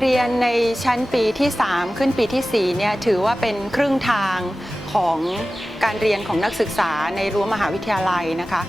เรียนในชั้นปีที่ 3 ขึ้นปีที่ 4 เนี่ยถือว่าเป็นครึ่งทางของการเรียนของนักศึกษาในรั้วมหาวิทยาลัยนะคะ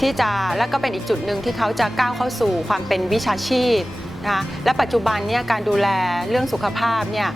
ที่จะและก็เป็นอีกจุดหนึ่งที่เขาจะก้าวเข้าสู่ความเป็นวิชาชีพนะคะและปัจจุบันเนี่ยการดูแลเรื่องสุขภาพเนี่ย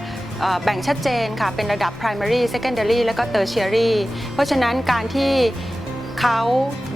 แบ่งชัดเจนค่ะเป็นระดับ primary secondary และก็ tertiary เพราะฉะนั้นการที่เขา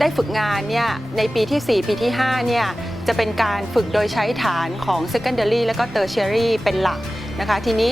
ได้ฝึกงานเนี่ยในปีที่ 4 ปีที่5เนี่ย จะเป็นการฝึกโดยใช้ฐานของ secondary และก็ tertiary เป็นหลักนะคะ ทีนี้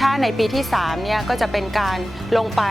ถ้าในปีที่3เนี่ยก็จะเป็นการลงไป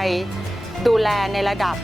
ดูแลในระดับ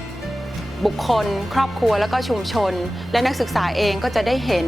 บุคคล ครอบครัวแล้วก็ชุมชน และนักศึกษาเองก็จะได้เห็น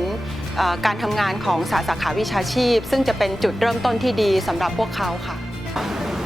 การทำงานของสาสาขาวิชาชีพ ซึ่งจะเป็นจุดเริ่มต้นที่ดีสำหรับพวกเขาค่ะ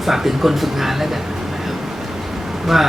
ฝากถึงคนฝึกงานแล้วกันนะครับว่า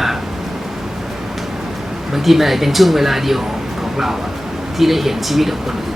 บางทีมันอาจเป็นช่วงเวลาเดียวของของเราอะที่ได้เห็นชีวิตของคนอื่น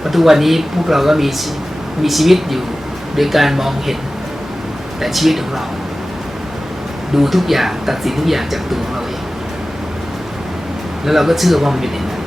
เพราะทุกวันนี้พวกเราก็มีมีชีวิตอยู่โดยการมองเห็นแต่ชีวิตของเรา ดูทุกอย่างตัดสินทุกอย่างจากตัวของเราเองแล้วเราก็เชื่อว่ามันเป็นอย่างนั้น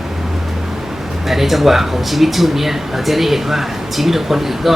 แต่ในจังหวะของชีวิตช่วงนี้เราจะได้เห็นว่าชีวิตของคนอื่นก็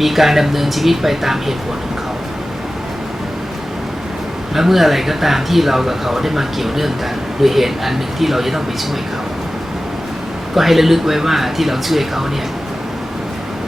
มีการดำเนินชีวิตไปตามเหตุผลของเขา และเมื่ออะไรก็ตามที่เรากับเขาได้มาเกี่ยวเนื่องกันโดยเหตุอันหนึ่งที่เราจะต้องไปช่วยเขา ก็ให้ระลึกไว้ว่าที่เราช่วยเขาเนี่ย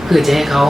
เพื่อจะให้เขา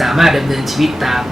สามารถดำเนินชีวิตตาม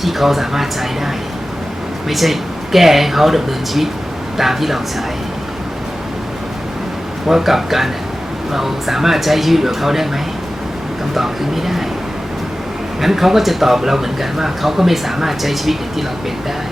ที่เขาสามารถใช้ได้ ไม่ใช่แก้ให้เขาดำเนินชีวิตตามที่เราใช้เพราะกลับกันเนี่ยเราสามารถใช้ชีวิตแบบเขาได้ไหมคำตอบคือไม่ได้งั้นเขาก็จะตอบเราเหมือนกันว่าเขาก็ไม่สามารถใช้ชีวิตอย่างที่เราเป็นได้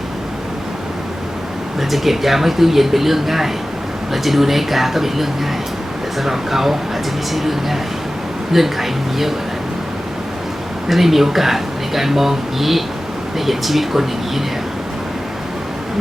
เราจะเก็บยาไว้ตู้เย็นเป็นเรื่องง่าย เราจะดูนาฬิกาก็เป็นเรื่องง่าย สำหรับเขาอาจจะไม่ใช่เรื่องง่าย เงื่อนไขมันมีเยอะกว่านั้นถ้าได้มีโอกาสในการมองอย่างนี้ได้เห็นชีวิตคนอย่างนี้เนี่ย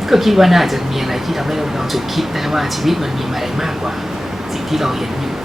ก็คิดว่าน่าจะมีอะไรที่ทำให้เราเราฉุกคิดได้ว่าชีวิตมันมีอะไรมากกว่า สิ่งที่เราเห็นอยู่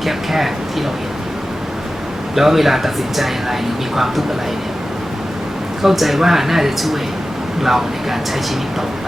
แคบแค่ที่เราเห็น แล้วเวลาตัดสินใจอะไรหรือมีความทุกข์อะไรเนี่ย เข้าใจว่าน่าจะช่วยเราในการใช้ชีวิตต่อไป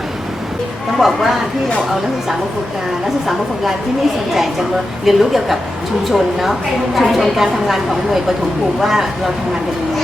ต้องบอกว่าที่เราเอานักศึกษามาฝึกงานนักศึกษามาฝึกงานที่นี่สนใหญ่จะมาเรียนรู้เกี่ยวกับชุมชนเนาะชุมชนการทำงานของหน่วยปฐมภูมิว่าเราทำงานกันยังไง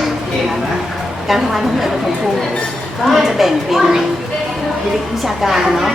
นะคะการทำงานของหน่วยปฐมภูมิก็จะแบ่งเป็นวิชาการเนาะ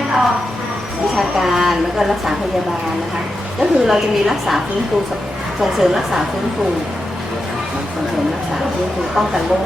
วิชาการแล้วก็รักษาพยาบาลนะคะ ก็คือเราจะมีรักษาฟื้นฟูส่งเสริมรักษาฟื้นฟูส่งเสริมรักษาฟื้นฟูป้องกันโรค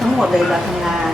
ทั้งหมดเลยเราทำงาน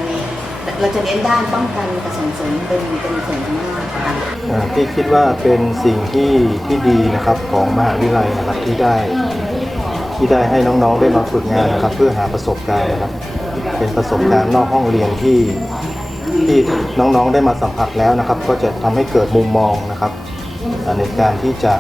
เราจะเน้นด้านป้องกันกับส่งเสริมเป็นเป็นส่วนมากค่ะอ่าพี่คิดว่าเป็นสิ่งที่ที่ดีนะครับของมหาวิทยาลัยนะครับที่ได้ ที่ได้ให้น้องๆได้มาฝึกงานนะครับ เพื่อหาประสบการณ์นะครับ เป็นประสบการณ์นอกห้องเรียนที่ที่น้องๆได้มาสัมผัสแล้วนะครับ ก็จะทำให้เกิดมุมมองนะครับในการที่จะ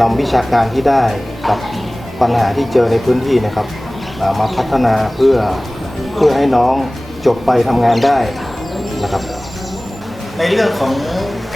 นำวิชาการที่ได้กับปัญหาที่เจอในพื้นที่นะครับมาพัฒนาเพื่อเพื่อให้น้อง จบไปทำงานได้นะครับ ในเรื่องของ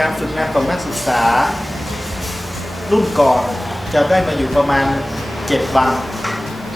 การฝึกงานของนักศึกษา รุ่นก่อนจะได้มาอยู่ประมาณ 7 วัน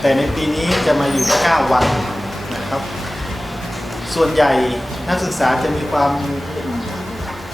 แต่ในปีนี้จะมาอยู่ 9 วันนะครับ ส่วนใหญ่นักศึกษาจะมีความ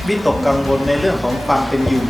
วิตกกังวลในเรื่องของความเป็นอยู่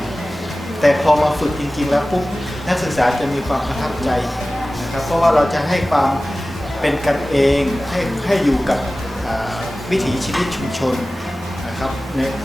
แต่พอมาฝึกจริง ๆ แล้วปุ๊บนักศึกษาจะมีความประทับใจนะครับ เพราะว่าเราจะให้ความเป็นกันเองให้ให้อยู่กับ วิถีชีวิตชุมชนนะครับ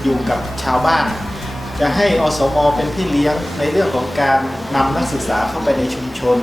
อยู่กับชาวบ้าน จะให้อสมเป็นพี่เลี้ยงในเรื่องของการนำนักศึกษาเข้าไปในชุมชน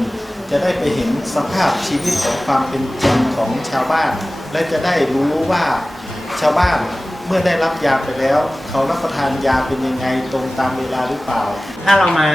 จะได้ไปเห็นสภาพชีวิตของความเป็นจริงของชาวบ้าน และจะได้รู้ว่าชาวบ้านเมื่อได้รับยาไปแล้ว เขารับประทานยาเป็นยังไงตรงตามเวลาหรือเปล่า ถ้าเรามา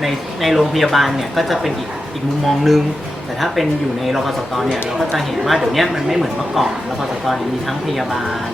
ในในโรงพยาบาลเนี่ยก็จะเป็นอีกอีกมุมมองหนึง แต่ถ้าเป็นอยู่ในรพสตเนี่ยเราก็จะเห็นว่าเดี๋ยวนี้มันไม่เหมือนเมื่อก่อนรพสตเนี่ยมีทั้งพยาบาล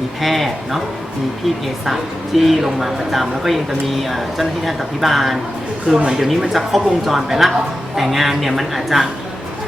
มีแพทย์เนาะมีพี่เภสัชที่ลงมาประจำแล้วก็ยังจะมีเจ้าหน้าที่ทันตพิบาลคือเหมือนเดี๋ยวนี้มันจะครบวงจรไปละแต่งานเนี่ยมันอาจจะ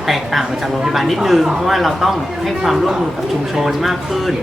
แตกต่างไปจากโรงพยาบาลนิดนึง เพราะว่าเราต้องให้ความร่วมมือกับชุมชนมากขึ้น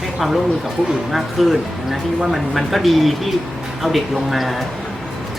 ให้ความร่วมมือกับผู้อื่นมากขึ้นนะที่ว่ามันมันก็ดีที่เอาเด็กลงมา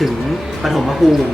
ถึงปฐมภูมิ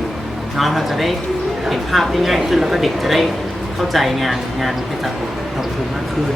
เนาะเราจะได้ เห็นภาพได้ง่ายขึ้นแล้วก็เด็กจะได้เข้าใจงานงานเภสัชปฐมภูมิมากขึ้น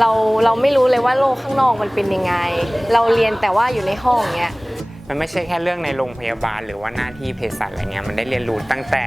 เราเราไม่รู้เลยว่าโลกข้างนอกมันเป็นยังไง เราเรียนแต่ว่าอยู่ในห้องเงี้ยมันไม่ใช่แค่เรื่องในโรงพยาบาล หรือว่าหน้าที่เภสัชอะไรเงี้ยมันได้เรียนรู้ตั้งแต่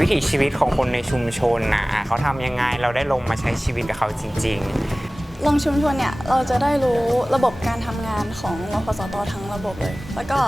วิถีชีวิตของคนในชุมชนนะอะเขาทำยังไงเราได้ลงมาใช้ชีวิตกับเขาจริง ๆ ลงชุมชนเนี่ยเราจะได้รู้ระบบการทำงานของรพสตทั้งระบบเลย แล้วก็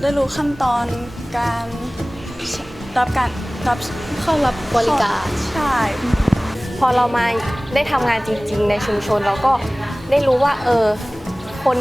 ได้รู้ขั้นตอนการรับการรับเข้ารับบริการใช่พ อเรามาได้ทำงานจริง ๆ ในชุมชนเราก็ได้รู้ว่าเออคน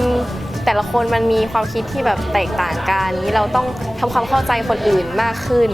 แต่ละคนมันมีความคิดที่แบบแตกต่างกันนี้เราต้องทำความเข้าใจคนอื่นมากขึ้น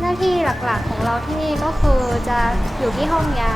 หน้าที่หลักๆของเราที่นี่ก็คือจะอยู่ที่ห้องยา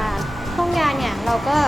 ห้องยาเนี่ยเราก็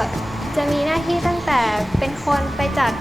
จะมีหน้าที่ตั้งแต่เป็นคนไปจัด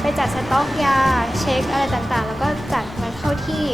ไปจัดสต็อกยาเช็คอะไรต่างๆ แล้วก็จัดมันเข้าที่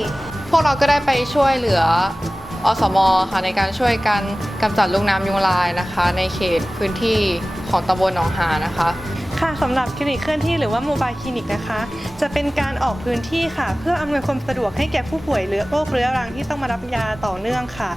พวกเราก็ได้ไปช่วยเหลือ อสมค่ะในการช่วยกันกำจัดลูกน้ำยุงลายนะคะ ในเขตพื้นที่ของตำบลหนองหานนะคะ ค่ะสำหรับคลินิกเคลื่อนที่หรือว่าโมบายคลินิกนะคะ จะเป็นการออกพื้นที่ค่ะ เพื่ออำนวยความสะดวกให้แก่ผู้ป่วยเรื้อโรคเรื้อรังที่ต้องมารับยาต่อเนื่องค่ะ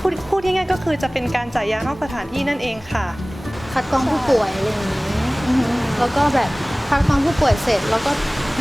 พูดพูดง่ายๆก็คือจะเป็นการจ่ายยานอกสถานที่นั่นเองค่ะ คัดกรองผู้ป่วยอะไรอย่างนี้อือฮึแล้วก็แบบคัดกรองผู้ป่วยเสร็จ แล้วก็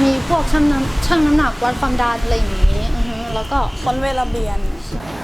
มีพวกชั่งน้ำชั่งน้ำหนักวัดความดันอะไรอย่างนี้อือฮึแล้วก็คนเวลาเบียน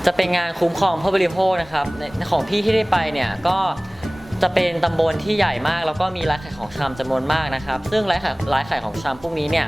จะเป็นงานคุ้มครองผู้บริโภคนะครับในของพี่ที่ได้ไปเนี่ยก็จะเป็นตำบลที่ใหญ่มาก แล้วก็มีร้านขายของชำจำนวนมากนะครับ ซึ่งร้านขายร้านขายของชำพวกนี้เนี่ย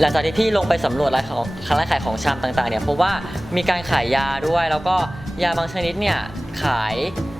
หลังจากที่พี่ลงไปสำรวจร้านของร้านขายของชำต่างๆเนี่ยพบว่ามีการขายยาด้วย แล้วก็ยาบางชนิดเนี่ยขาย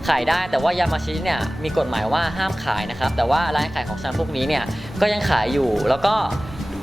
ขายได้แต่ว่ายาบางชนิดเนี่ยมีกฎหมายว่าห้ามขายนะครับ แต่ว่าร้านขายของชำพวกนี้เนี่ยก็ยังขายอยู่ แล้วก็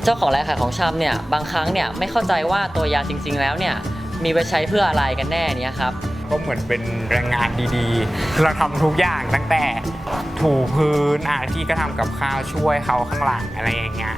เจ้าของร้านขายของชำเนี่ยบางครั้งเนี่ยไม่เข้าใจว่าตัวยาจริง ๆ แล้วเนี่ย มีไว้ใช้เพื่ออะไรกันแน่เนี่ยครับ ก็เหมือนเป็นแรงงานดีๆ เราทำทุกอย่างตั้งแต่ถูพื้นอะที่ก็ทำกับข้าวช่วยเขาข้างหลังอะไรอย่างเงี้ย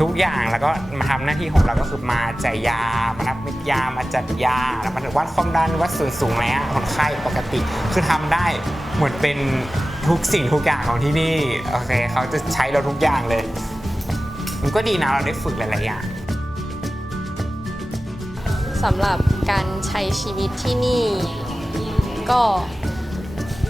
ทุกอย่างแล้วก็มาทำหน้าที่ของเราก็คือมาจ่ายยา มานับเม็ดยามาจัดยาแล้วมาวัดความดันวัดส่วนสูงอะไรเงี้ยคนไข้ปกติคือทำได้เหมือนเป็นทุกสิ่งทุกอย่างของที่นี่โอเคเขาจะใช้เราทุกอย่างเลย มันก็ดีนะเราได้ฝึกหลายๆอย่าง สำหรับ การใช้ชีวิตที่นี่ ก็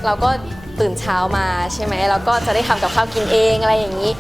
เราก็ตื่นเช้ามาใช่ไหมเราก็จะได้ทำกับข้าวกินเองอะไรอย่างนี้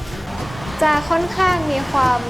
จะค่อนข้างมีความ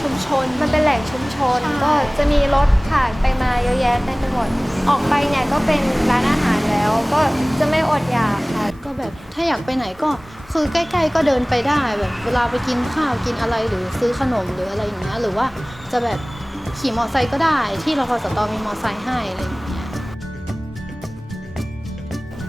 ชุมชนมันเป็นแหล่งชุมชน ก็จะมีรถผ่านไปมาเยอะแยะเต็มไปหมดออกไปเนี่ยก็เป็นร้านอาหารแล้วก็จะไม่อดอยากค่ะก็แบบถ้าอยากไปไหนก็คือใกล้ ๆ ก็เดินไปได้แบบเวลาไปกินข้าวกินอะไรหรือซื้อขนมหรืออะไรอย่างเงี้ยหรือว่าจะแบบ ขี่มอไซค์ก็ได้ ที่รพสตมีมอไซค์ให้อะไรอย่างเงี้ย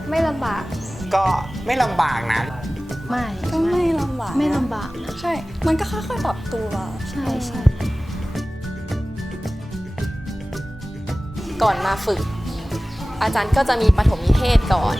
ไม่ลำบาก ก็ไม่ลำบากนะ ไม่ก็ไม่ลำบากไม่ลำบากนะใช่ มันก็ค่อยๆปรับตัวใช่ใช่ก่อนมาฝึก อาจารย์ก็จะมีปฐมนิเทศก่อน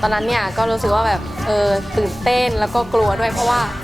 ตอนนั้นเนี่ยก็รู้สึกว่าแบบเออตื่นเต้นแล้วก็กลัวด้วยเพราะว่า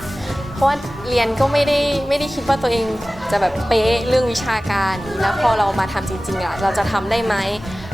เพ ราะว่าเรียนก็ไม่ได้ไม่ได้คิดว่าตัวเองจะแบบเป๊ะเรื่องวิชาการ แล้วพอเรามาทำจริงๆอะเราจะทำได้ไหม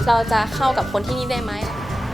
เราจะเข้ากับคนที่นี่ได้ไหม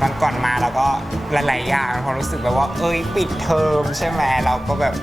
ตอนก่อนมาเราก็หลายๆอย่างพอรู้สึกแบบว่า เอ้ยปิดเทอมใช่ไหมเราก็แบบ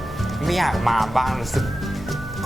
ไม่อยากมาบ้างรู้สึก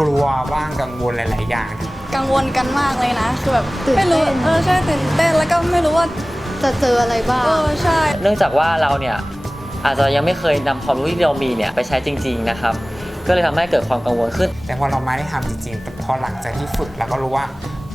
กลัวบ้างกังวลหลาย ๆ อย่าง กังวลกันมากเลยนะคือแบบตื่นไม่รู้เต้นเออใช่ตื่นเต้นแล้วก็ไม่รู้ว่าจะเจออะไรบ้างเออใช่ เนื่องจากว่าเราเนี่ยอาจจะยังไม่เคยนำความรู้ที่เรามีเนี่ยไปใช้จริง ๆ นะครับ ก็เลยทำให้เกิดความกังวลขึ้น แต่พอเรามาได้ทำจริงๆแต่พอหลังจากที่ฝึกเราก็รู้ว่า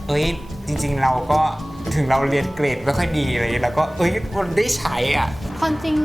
เอ้ย จริง ๆ เราก็ถึงเราเรียนเกรดไม่ค่อยดีอะไรอย่างเลยแล้วก็เอ้ยมันได้ใช้อะ ความจริง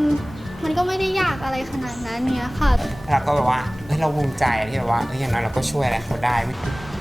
มันก็ไม่ได้ยากอะไรขนาดนั้นเนี้ยค่ะแล้วก็แบบว่าเอ้ยเราภูมิใจที่แบบว่าเอ้ยอย่างน้อยเราก็ช่วยอะไรเขาได้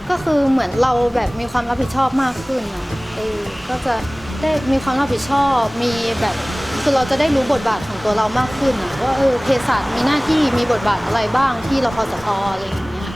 ก็คือเหมือนเราแบบมีความรับผิดชอบมากขึ้นนะเออก็จะได้มีความรับผิดชอบ มีแบบ คือเราจะได้รู้บทบาทของตัวเรามากขึ้นนะว่าเออเภสัชมีหน้าที่มีบทบาทอะไรบ้างที่เราพอสตออะไรอย่างเงี้ย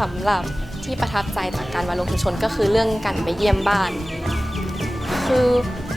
สำหรับที่ประทับใจจากการมาลงชุมชนก็คือเรื่องการไปเยี่ยมบ้าน คือ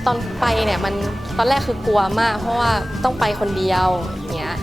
ตอนไปเนี่ยมันตอนแรกคือกลัวมาก เพราะว่าต้องไปคนเดียวเงี้ย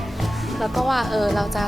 แล้วก็ว่าเออเราจะ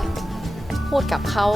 พูดกับเขา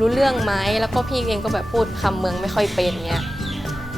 รู้เรื่องไหมแล้วก็พี่เองก็แบบพูดคำเมืองไม่ค่อยเป็นเงี้ย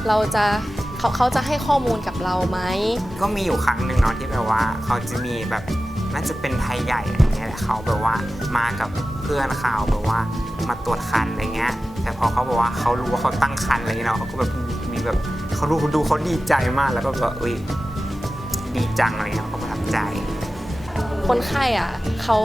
เราจะ เขาเขาจะให้ข้อมูลกับเราไหม ก็มีอยู่ครั้งหนึ่งเนาะที่แบบว่าเขาจะมีแบบน่าจะเป็นไทยใหญ่อะไรเงี้ยแหละเขาแบบว่ามากับเพื่อนเขาแบบว่ามาตรวจคันอะไรเงี้ย แต่พอเขาบอกว่าเขารู้ว่าเขาตั้งคันอะไรเงี้ยเนาะเขาก็แบบมีแบบเขาดูดูเขาดีใจมากแล้วก็แบบอุ้ยดีจังอะไรเงี้ยเขาประทับใจ คนไข้อะเขา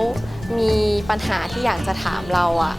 มีปัญหาที่อยากจะถามเราอะ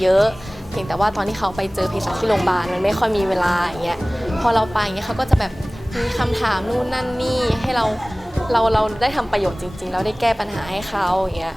เยอะเพียงแต่ว่าตอนที่เขาไปเจอเภสัชที่โรงพยาบาลมันไม่ค่อยมีเวลาอย่างเงี้ย พอเราไปอย่างเงี้ยเขาก็จะแบบมีคำถามนู่นนั่นนี่ให้เราเราเราได้ทำประโยชน์จริง ๆ เราได้แก้ปัญหาให้เขาอย่างเงี้ย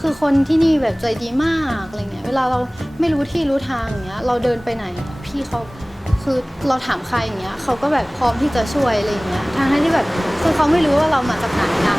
คือคนที่นี่แบบใจดีมากอะไรเงี้ย เวลาเราไม่รู้ที่รู้ทางอย่างเงี้ย เราเดินไปไหน พี่เขาคือเราถามใครอย่างเงี้ยเขาก็แบบพร้อมที่จะช่วยอะไรเงี้ยทางที่แบบคือเขาไม่รู้ว่าเรามาจากไหนนะ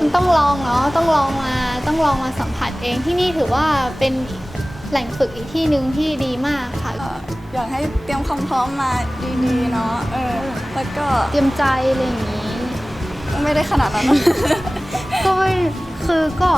มันต้องลองเนาะต้องลองมาต้องลองมาสัมผัสเองที่นี่ถือว่าเป็น แหล่งฝึกอีกที่หนึ่งที่ดีมากค่ะอยากให้เตรียมความพร้อมมาดีๆเนาะเออแล้วก็เตรียมใจอะไรอย่างงี้ ไม่ได้ขนาดนั้น ก็ไม่คือก็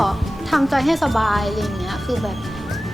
ทำใจให้สบายอะไรอย่างเงี้ยคือแบบ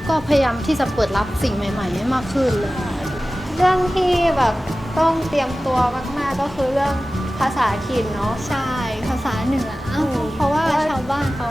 ก็พยายามที่จะเปิดรับสิ่งใหม่ๆให้มากขึ้นเลย เรื่องที่แบบต้องเตรียมตัวมาก ๆ ก็คือเรื่องภาษาถิ่นเนาะ ใช่ภาษาเหนือเพราะว่าชาวบ้านเขา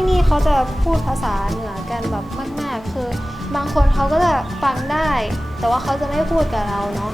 ที่นี่เขาจะพูดภาษาเหนือกันแบบมาก ๆ คือบางคนเขาก็จะฟังได้ แต่ว่าเขาจะไม่พูดกับเราเนาะ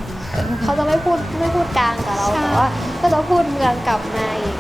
เขาจะไม่พูดไม่พูดกลางกับเราใช่แต่ว่าก็จะพูดเมืองกลับมาอีก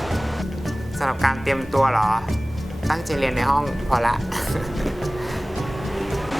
สำหรับการเตรียมตัวเหรอ ตั้งใจเรียนในห้องพอละ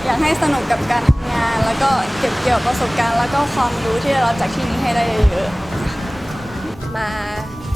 อยากให้สนุกกับการทำงาน แล้วก็เก็บเกี่ยวประสบการณ์ แล้วก็ความรู้ที่ได้รับจากที่นี้ให้ได้เยอะๆมา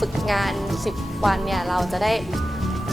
ฝึกงาน 10 วันเนี่ยเราจะได้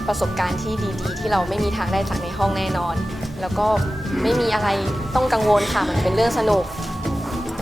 ประสบการณ์ที่ดีๆ ที่เราไม่มีทางได้จากในห้องแน่นอน แล้วก็ไม่มีอะไรต้องกังวลค่ะ มันเป็นเรื่องสนุก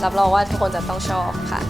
รับรองว่าทุกคนจะต้องชอบค่ะ